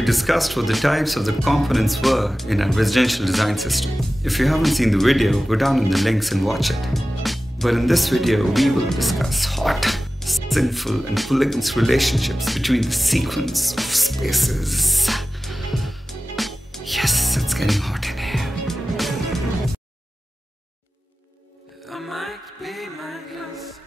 discussed what the types of the components were in a residential design system. If you haven't seen the video, go down in the links and watch it. But in this video, we will discuss hot, sinful, and polygamous relationships between the sequence of spaces. Yes, it's getting hot in here.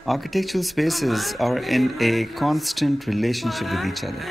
Architectural spaces are in a constant relationship with each other.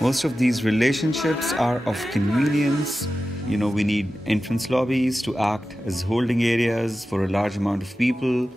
Most of these relationships are of convenience. You know, we need entrance lobbies to act as holding areas for a large amount of people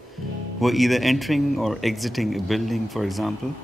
who are either entering or exiting a building, for example.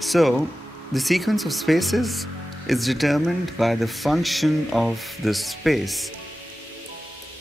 So, the sequence of spaces is determined by the function of the space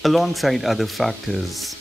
alongside other factors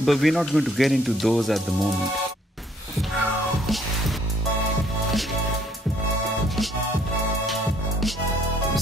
but we're not going to get into those at the moment.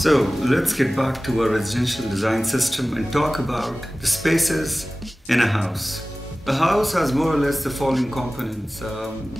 So let's get back to our residential design system and talk about the spaces in a house. A house has more or less the following components um,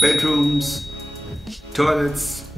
bedrooms, toilets,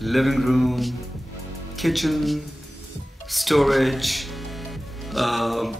living room, kitchen, storage. Um,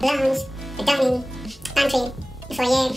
lounge, dining, pantry, foyer,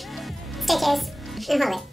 staircase, and hallway.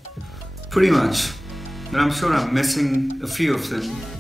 Pretty much. But I'm sure I'm missing a few of them.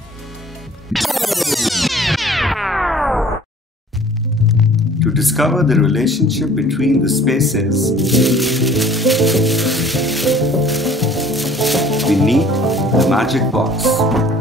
To discover the relationship between the spaces, we need the magic box.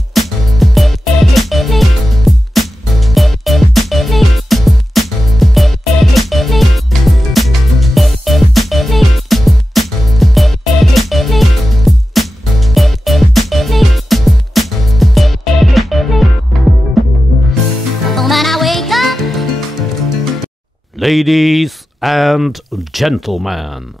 Ladies and gentlemen,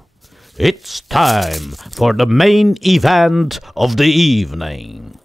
it's time for the main event of the evening.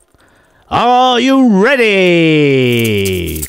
Are you ready?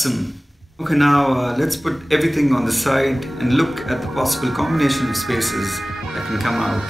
Awesome. Okay, now uh, let's put everything on the side and look at the possible combination of spaces that can come out.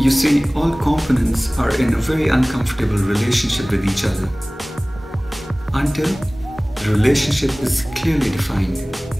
You see, all components are in a very uncomfortable relationship with each other until the relationship is clearly defined.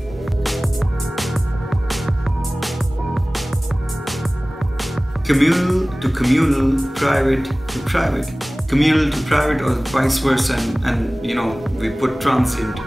Communal to communal, private to private, communal to private, or vice versa, and, and you know we put transient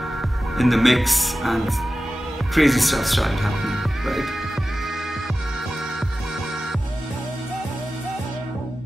in the mix, and crazy stuff started happening, right?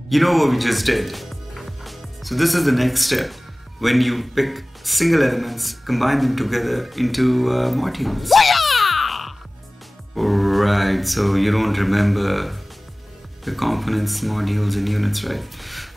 You know what we just did. So this is the next step when you pick single elements, combine them together into uh, modules. Right, so you don't remember the components, modules, and units, right?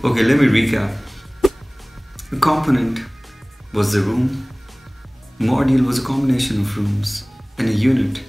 Okay, let me recap. A component was the room, module was a combination of rooms, and a unit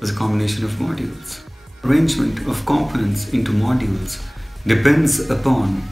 was a combination of modules. Arrangement of components into modules depends upon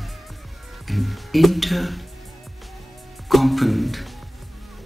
an inter-component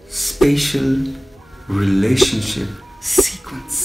spatial relationship sequence.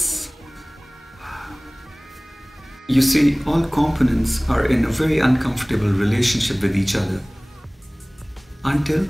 You see, all components are in a very uncomfortable relationship with each other until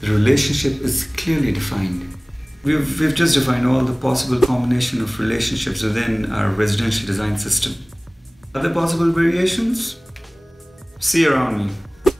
the relationship is clearly defined. We've, we've just defined all the possible combination of relationships within our residential design system. Other possible variations? See around me.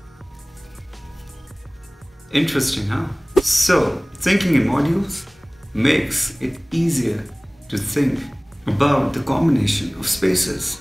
Interesting, huh? So, thinking in modules makes it easier to think about the combination of spaces.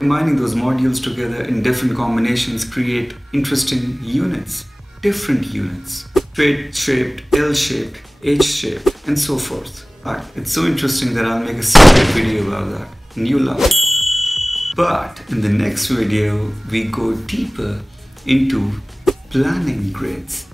Combining those modules together in different combinations create interesting units, different units, straight shaped, L shaped, H shaped, and so forth. But it's so interesting that I'll make a separate video about that, and you love it. But in the next video, we go deeper into planning grids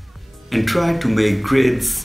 and try to make grids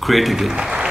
great again.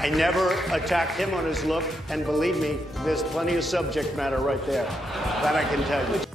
I never attacked him on his look, and believe me, there's plenty of subject matter right there. That I can tell you.